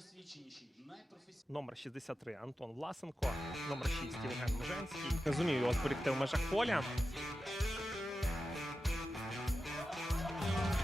найдосвідченіші, найпрофесійніші. Номер 63 Антон Власенко, номер 6 Євген Меженський. Не зумів його зберегти в межах поля.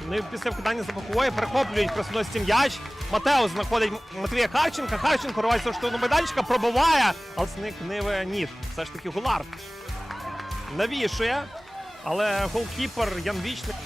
Ну після вкидання за перехоплюють красоносці м'яч. Матеус знаходить Матвія Харченка. Харченко рвається в штурму майданчика, пробиває, але зник Ниве ні. Все ж таки Гулард навішує. Але голкіпер Ян Вічник.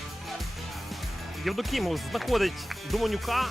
Євдокімов знаходить Думанюка.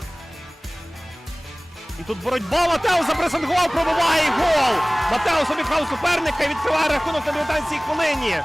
І тут боротьба Матеуса пресингував, пробиває гол. Матеус обіграв суперника і відкриває рахунок на 19-й хвилині.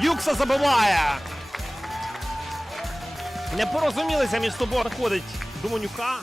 Юкса забиває. Не порозумілися між собою. Знаходить Думанюка.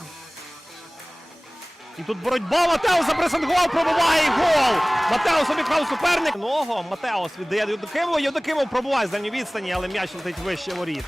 І тут боротьба Матеуса пресингував, пробиває і гол. Матеус обіграв суперник. Ногу Матеус віддає Євдокимову. Євдокимов пробуває з дальньої відстані, але м'яч летить вище воріт.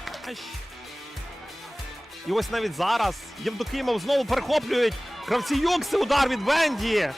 І ось навіть зараз Євдокимов знову перехоплюють гравці Юкси. Удар від Бенді.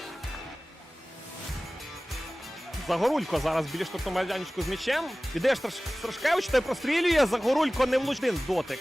Загорулько зараз біля штрафного майданчику з м'ячем. Іде Страшкевич та й прострілює. Загорулько не влучний дотик.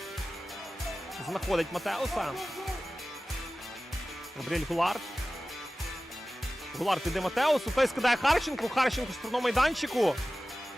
Знаходить Матеуса. Габріель Гулард. Гулард іде Матеусу. Той скидає Харченку. Харченко штрафному майданчику.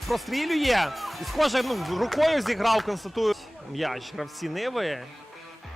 Прострілює. І схоже, ну, рукою зіграв, констатує м'яч гравці Ниви.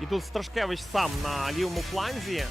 І тут Страшкевич сам на лівому фланзі.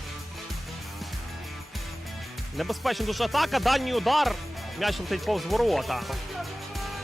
Небезпечна дуже атака, дальній удар. М'яч летить повз ворота.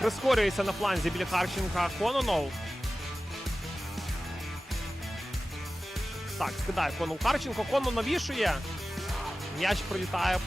Прискорюється на фланзі біля Харченка Кононов. Так, скидає Конов Харченко. Конов навішує. М'яч прилітає.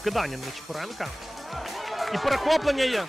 Вкидання на Чепуренка. І перехоплення є.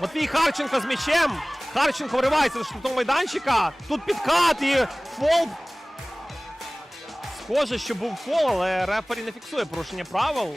Матвій Харченко з м'ячем. Харченко виривається до штрафного майданчика. Тут підкат і фол. Схоже, що був фол, але рефері не фіксує порушення правил.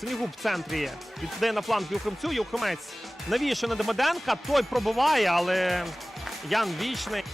Синігуб в центрі відкидає на фланг Юхимцю. Юхимець навішує на Демиденка. Той пробиває, але Ян вічний.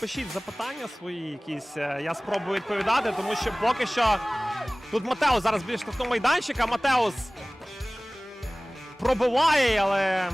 Пишіть запитання свої якісь. Я спробую відповідати, тому що поки що тут Матеус зараз біля штрафного майданчика. Матеус пробиває, але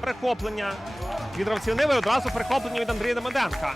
перехоплення від гравців Ниви. Одразу перехоплення від Андрія Демиденка.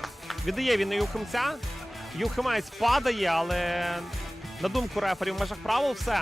Віддає він на Юхимця. Юхимець падає, але на думку рефері в межах правил все.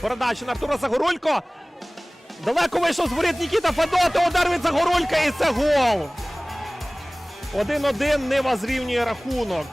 Передача на Артура Загорулько. Далеко вийшов з воріт Нікіта Федота. Удар від Загорулька і це гол. 1-1 Нива зрівнює рахунок.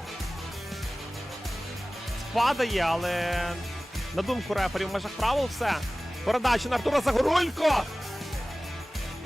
Спадає, але на думку реперів в межах правил все. Передача на Артура Загорулько.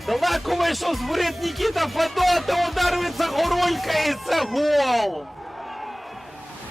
Далеко вийшов з воріт Нікіта Федота. Удар від Загорулька і це гол.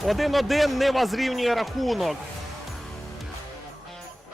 1-1 Нива зрівнює рахунок.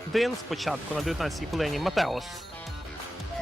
Один спочатку на 19-й хвилині Матеос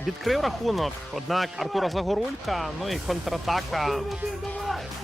відкрив рахунок, однак Артура Загорулька, ну і контратака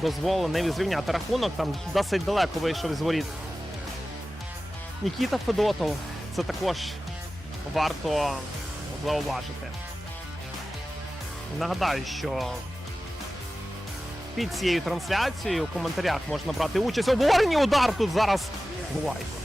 дозволила Неві зрівняти рахунок. Там досить далеко вийшов із воріт. Нікіта Федотов. Це також варто зауважити. Нагадаю, що під цією трансляцією в коментарях можна брати участь. Обговорені удар тут зараз Гувайко.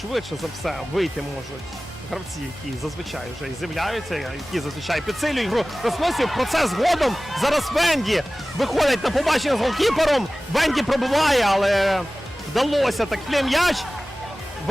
швидше за все вийти можуть гравці, які зазвичай вже і з'являються, які зазвичай підсилюють гру Росносів. Про це згодом зараз Венді виходить на побачення з голкіпером. Венді пробиває, але вдалося так м'яч.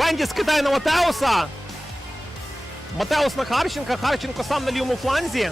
Венді скидає на Матеуса. Матеус на Харченка. Харченко сам на лівому фланзі.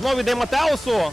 Знову йде Матеусу.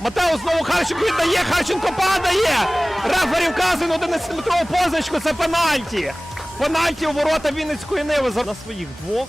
Матеус знову Харченко віддає, Харченко падає! Рефері вказує на 11-метрову позначку, це пенальті! Пенальті у ворота Вінницької Ниви на своїх двох.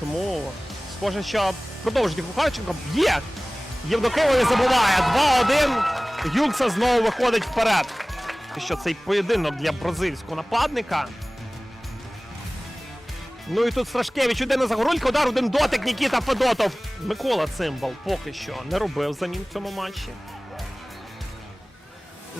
Тому схоже, що продовжить їх Харченко. Є! Євдокимові забуває. 2-1. Юкса знову виходить вперед. Що цей поєдинок для бразильського нападника. Ну і тут Страшкевич іде на Загорулька, удар один дотик Нікіта Федотов. Микола Цимбал поки що не робив замін в цьому матчі.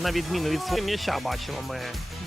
На відміну від свого м'яча бачимо ми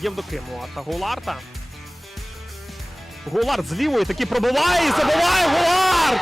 Євдокимова та Гуларта. Гулард з лівої таки пробиває і забиває Гулард!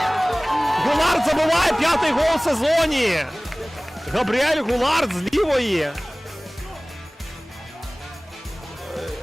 Гулард забиває п'ятий гол в сезоні. Габріель Гулард з лівої.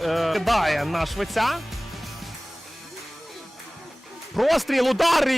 Е, Кидає на швеця. Простріл, удар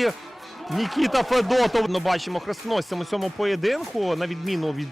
Нікіта Федотов. Ну, бачимо хрестоносцем у цьому поєдинку, на відміну від.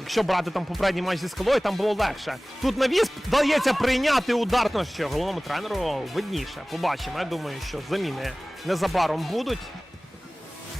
Якщо брати там попередній матч зі скалою, там було легше. Тут навіс дається прийняти удар. Ну що головному тренеру видніше. Побачимо. Я думаю, що заміни незабаром будуть.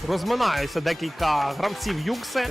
Розминаються декілька гравців Юкси.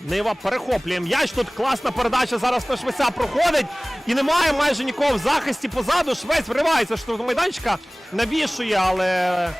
Нива перехоплює м'яч. Тут класна передача зараз на Швеця проходить. І немає майже нікого в захисті позаду. Швець вривається що майданчика, навішує, але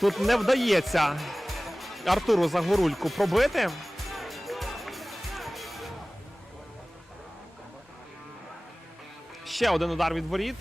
тут не вдається Артуру Загорульку пробити. Ще один удар від воріт.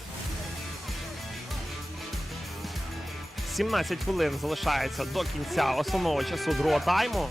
17 хвилин залишається до кінця основного часу другого тайму.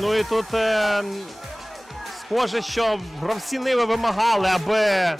Ну і тут е, схоже, що гравці Ниви вимагали, аби,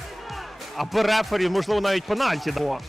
аби рефері, можливо, навіть пенальті дало.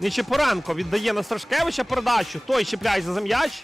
Нічепоренко віддає на Страшкевича передачу, той чіпляється за м'яч.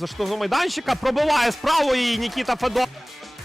До штового майданчика, пробиває справу і Нікіта Федор.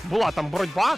Була там боротьба.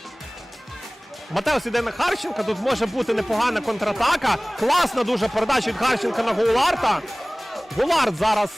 Матеус іде на Харченка. Тут може бути непогана контратака. Класна дуже передача від Харченка на Гуларта. Гулард зараз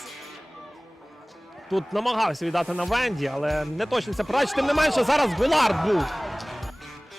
тут намагався віддати на Венді, але не точно це передача. Тим не менше, зараз Гулард був.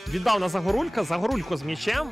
Віддав на Загорулька. Загорулько з м'ячем.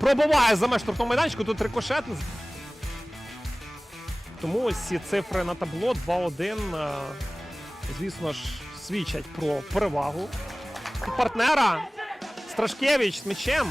Пробиває за меж штрафного майданчику. Тут рикошет. Тому ось ці цифри на табло 2-1, е, звісно ж, свідчать про перевагу партнера. Страшкевич з м'ячем.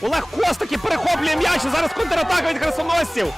Олег Кос таки перехоплює м'яч. Зараз контратака від красоносців.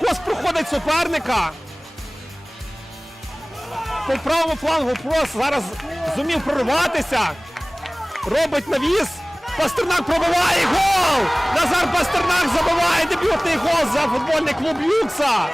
Кос проходить суперника. По правому флангу Прос зараз зумів прорватися. Робить навіс. Пастернак пробиває гол! Назар Пастернак забиває дебютний гол за футбольний клуб Юкса.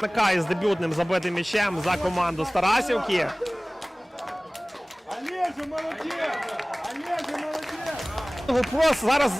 Така із дебютним забитим м'ячем за команду Старасівки. Олежа, молодец! Олежа, молодец! Прос зараз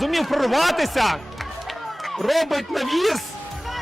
зумів прорватися. Робить навіс.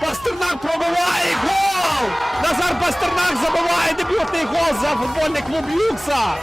Пастернак пробиває гол! Назар Пастернак забиває дебютний гол за футбольний клуб Юкса.